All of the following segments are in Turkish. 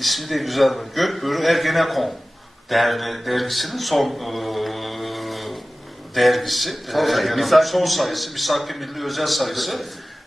ismi de güzel. Gökbörü Ergenekon dergi, dergisinin son e, dergisi. Son sayı, Misaki son sayısı, Misaki Milli özel sayısı.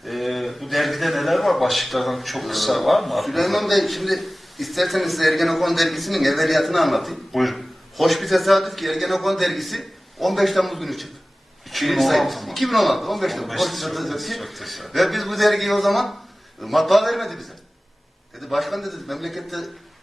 E, bu dergide neler var? Başlıklardan çok kısa var mı? Süleyman Bey şimdi isterseniz size Ergenekon dergisinin evveliyatını anlatayım. Buyurun. Hoş bir tesadüf ki Ergenekon dergisi 15 Temmuz günü çıktı. 2016 sayı. mı? 2016, 15 Temmuz. 15 Hoş bir tesadüf ki. Ve biz bu dergiyi o zaman matbaa vermedi bize. Dedi başkan dedi memlekette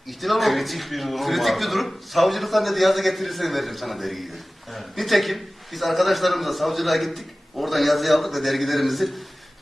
ihtilal oldu. Kritik bir durum Kritik vardı. bir durum. Savcılıktan dedi yazı getirirsen veririm sana dergiyi dedi. Evet. Nitekim biz arkadaşlarımızla savcılığa gittik. Oradan yazıyı aldık ve dergilerimizi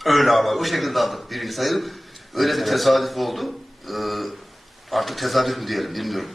Öyle abi. o şekilde aldık birinci sayılım. Öyle bir tesadüf oldu. Ee, artık tesadüf mü diyelim bilmiyorum.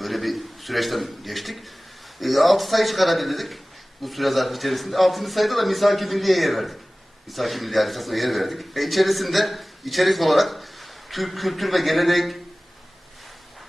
Böyle bir süreçten geçtik. Ee, altı sayı çıkarabildik bu süre zarfı içerisinde. Altıncı sayıda da Misaki Milliye yer verdik. Misaki Milli haritasına yer verdik. Ve içerisinde içerik olarak Türk kültür ve gelenek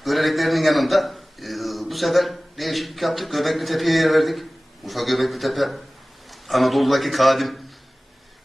göreneklerinin yanında e, bu sefer değişiklik yaptık. Göbekli Tepe'ye yer verdik. Urfa Göbekli Tepe, Anadolu'daki kadim,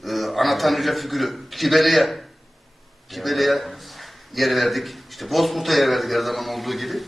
e, ana tanrıca figürü Kibele'ye Kibele'ye yer verdik. İşte Bozkurt'a yer verdik her zaman olduğu gibi.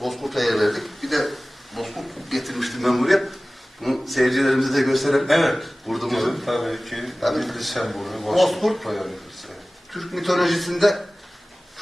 Bozkurt'a yer verdik. Bir de Bozkurt getirmiştim ben buraya. Bunu seyircilerimize de gösterelim. Evet. Vurdumuzu. Bizim tabii ki Tabii. milli sembolü. Bozkurt. Türk mitolojisinde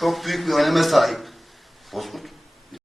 çok büyük bir öneme sahip. Bozkurt